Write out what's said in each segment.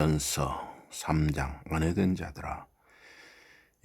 연서 3장 아내된 자들아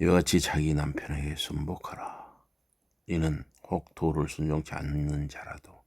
이와 같이 자기 남편에게 순복하라. 이는 혹 도를 순종치 않는 자라도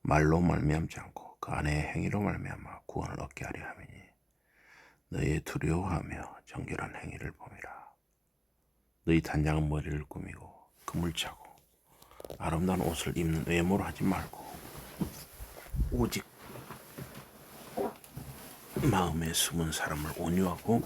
말로 말미암지 않고 그 아내의 행위로 말미암아 구원을 얻게 하려 함이니 너희 두려워하며 정결한 행위를 범이라. 너희 단장은 머리를 꾸미고 금을 차고 아름다운 옷을 입는 외모로 하지 말고 오직 마음에 숨은 사람을 온유하고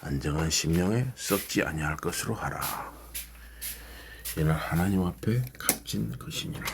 안정한 심령에 썩지 아니할 것으로 하라. 이는 하나님 앞에 값진 것이니라.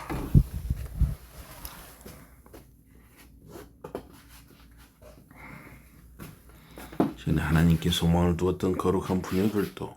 전에 하나님께 소망을 두었던 거룩한 부녀들도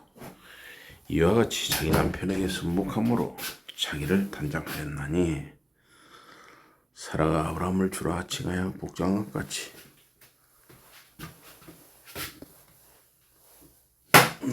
이와 같이 자기 남편에게 순복함으로 자기를 단장하였나니 사라가 아브라함을 주라 칭하여 복장한 것 같이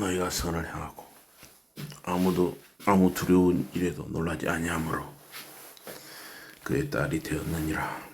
너희가 선을 행하고 아무도 아무 두려운 일에도 놀라지 아니하므로 그의 딸이 되었느니라.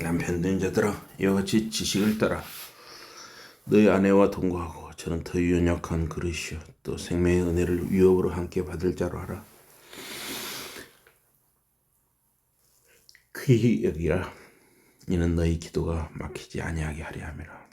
남편 된 자들아 이와 같이 지식을 따라 너희 아내와 동거하고 저는 더 연약한 그릇이요 또 생명의 은혜를 위협으로 함께 받을 자로 하라. 귀히 여기라 이는 너희 기도가 막히지 아니하게 하려 함이라.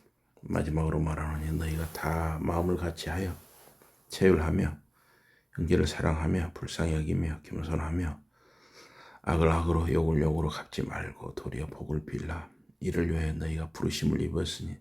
마지막으로 말하노니 너희가 다 마음을 같이 하여 체율하며 형제를 사랑하며 불쌍히 여기며 겸손하며 악을 악으로 욕을 욕으로 갚지 말고 도리어 복을 빌라. 이를 위하여 너희가 부르심을 입었으니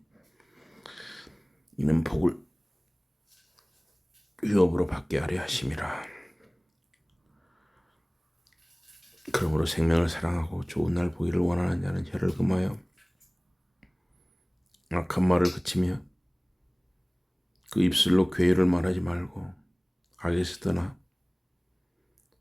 이는 복을 위협으로 받게 하려 하심이라. 그러므로 생명을 사랑하고 좋은 날 보기를 원하는 자는 혀를 금하여 악한 말을 그치며 그 입술로 괴를 말하지 말고 악에서 떠나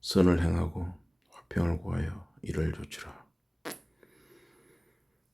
선을 행하고 화평을 구하여 이를 조치라.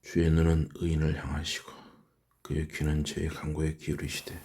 주의 눈은 의인을 향하시고 그의 귀는 죄의 강고에 기울이시되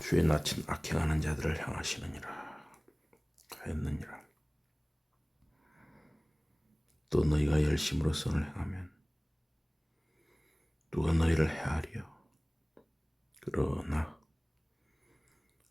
주의 낯은 악행하는 자들을 향하시느니라 하였느니라. 또 너희가 열심으로 선을 행하면 누가 너희를 헤아리요. 그러나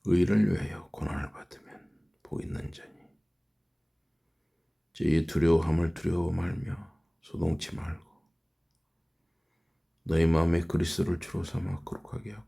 의를 위하여 고난을 받으면 복 있는 자니 저희 두려워함을 두려워 말며 소동치 말고 너희 마음에 그리스도를 주로 삼아 거룩하게 하고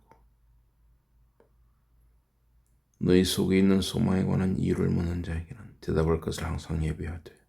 너희 속에 있는 소망에 관한 이유를 묻는 자에게는 대답할 것을 항상 예비하되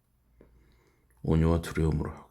온유와 두려움으로 하고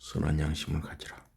선한 양심을 가지라.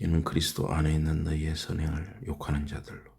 이는 그리스도 안에 있는 너희의 선행을 욕하는 자들로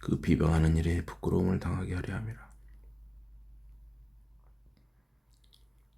그 비방하는 일에 부끄러움을 당하게 하려 함이라.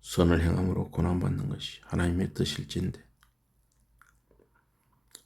선을 행함으로 고난받는 것이 하나님의 뜻일진데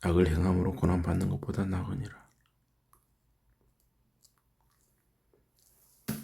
악을 행함으로 고난받는 것보다 나으니라.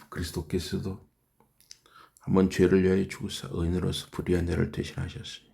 그리스도께서도 한번 죄를 위하여 죽으사 의인으로서 불의한 자를 대신하셨으니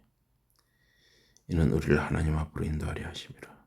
이는 우리를 하나님 앞으로 인도하려 하심이라.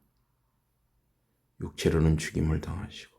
육체로는 죽임을 당하시고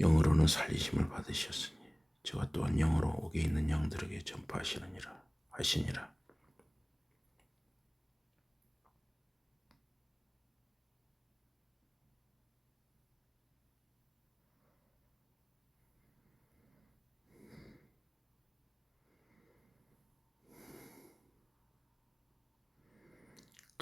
영으로는 살리심을 받으셨으니 저와 또한 영으로 옥에 있는 영들에게 전파하시느니라 하시니라.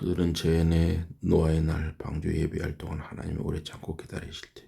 그들은 죄내 노아의 날 방주 예비할 동안 하나님을 오래 참고 기다리실 때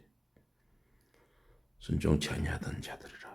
순종치 아니하던 자들이라.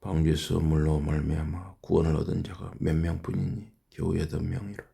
방주에서 물로 말미암아 구원을 얻은 자가 몇 명뿐이니 겨우 여덟 명이라.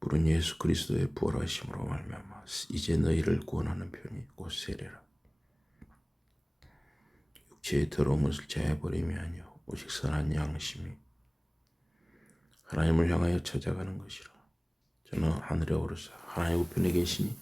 부른 예수 그리스도의 부활하심으로 말미암아 이제 너희를 구원하는 편이 곧 세례라. 육체의 더러운 것을 제해버림이 아니요 오직 선한 양심이 하나님을 향하여 찾아가는 것이라. 저는 하늘에 오르사 하나님 우편에 계시니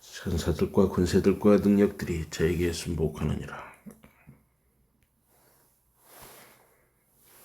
천사들과 군세들과 능력들이 저에게 순복하느니라.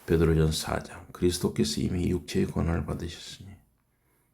베드로전 4장 그리스도께서 이미 육체의 권한을 받으셨으니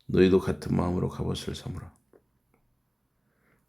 너희도 같은 마음으로 갑옷을 삼으라.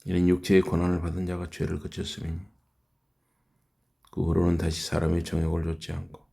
이는 육체의 고난을 받은 자가 죄를 그쳤음이니 그 후로는 다시 사람의 정욕을 좇지 않고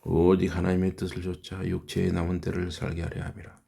오직 하나님의 뜻을 좇자 육체의 남은 때를 살게 하려 함이라.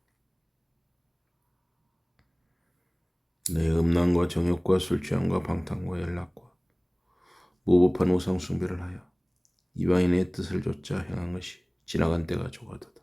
내 음란과 정욕과 술 취함과 방탕과 연락과 무법한 우상 숭배를 하여 이방인의 뜻을 좇자 행한 것이 지나간 때가 조가도다.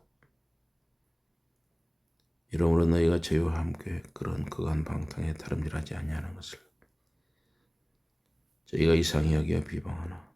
이러므로 너희가 저희와 함께 그런 그간 방탕에 다름질하지 아니하는 것을 저희가 이상히 여기어 비방하나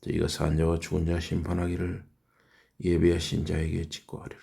저희가 산 자와 죽은 자 심판하기를 예비하신 자에게 직고하리라.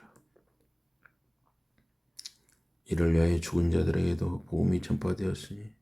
이를 위하여 죽은 자들에게도 복음이 전파되었으니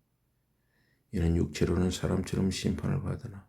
이는 육체로는 사람처럼 심판을 받으나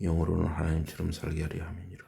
영으로는 하나님처럼 살게 하려 함이니라.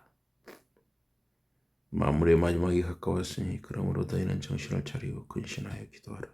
만물의 마지막이 가까웠으니 그러므로 너희는 정신을 차리고 근신하여 기도하라.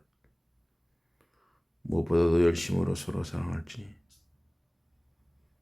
무엇보다도 열심으로 서로 사랑할지니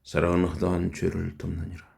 사랑은 허다한 죄를 덮느니라.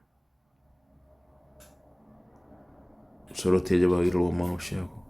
서로 대접하기를 원망 없이 하고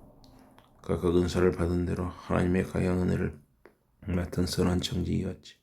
각각 은사를 받은 대로 하나님의 가양 은혜를 맡은 선한 청지기 같이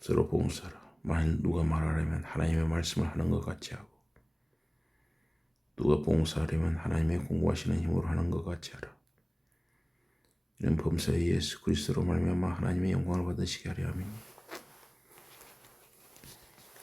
서로 봉사라. 만일 누가 말하려면 하나님의 말씀을 하는 것 같이 하고 누가 봉사하려면 하나님의 공부하시는 힘으로 하는 것 같이 하라. 이는 범사의 예수 그리스도로 말미암아 하나님의 영광을 받으시게 하려 함이니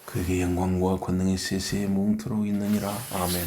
그에게 영광과 권능이 세세에 뭉토록 있느니라. 아멘.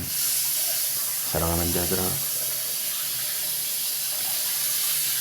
사랑하는 자들아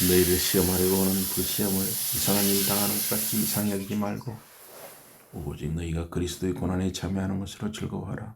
너희를 시험하려고 오는 그 시험을 이상한 일 당하는 것 같이 이상히 여기지 말고 오직 너희가 그리스도의 고난에 참여하는 것으로 즐거워하라.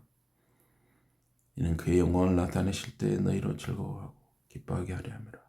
이는 그의 영광을 나타내실 때 너희로 즐거워하고 기뻐하게 하려 함이라.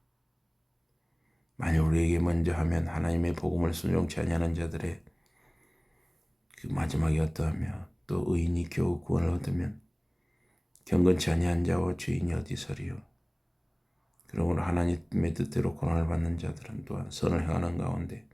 만일 우리에게 먼저 하면 하나님의 복음을 순종치 아니하는 자들의 그 마지막이 어떠하며 또 의인이 겨우 구원을 얻으면 경건치 아니한 자와 죄인이 어디서리요 그러므로 하나님의 뜻대로 고난을 받는 자들은 또한 선을 행하는 가운데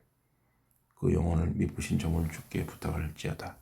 그 영혼을 미쁘신 점을 주께 부탁할지어다.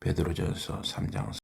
베드로전서 3장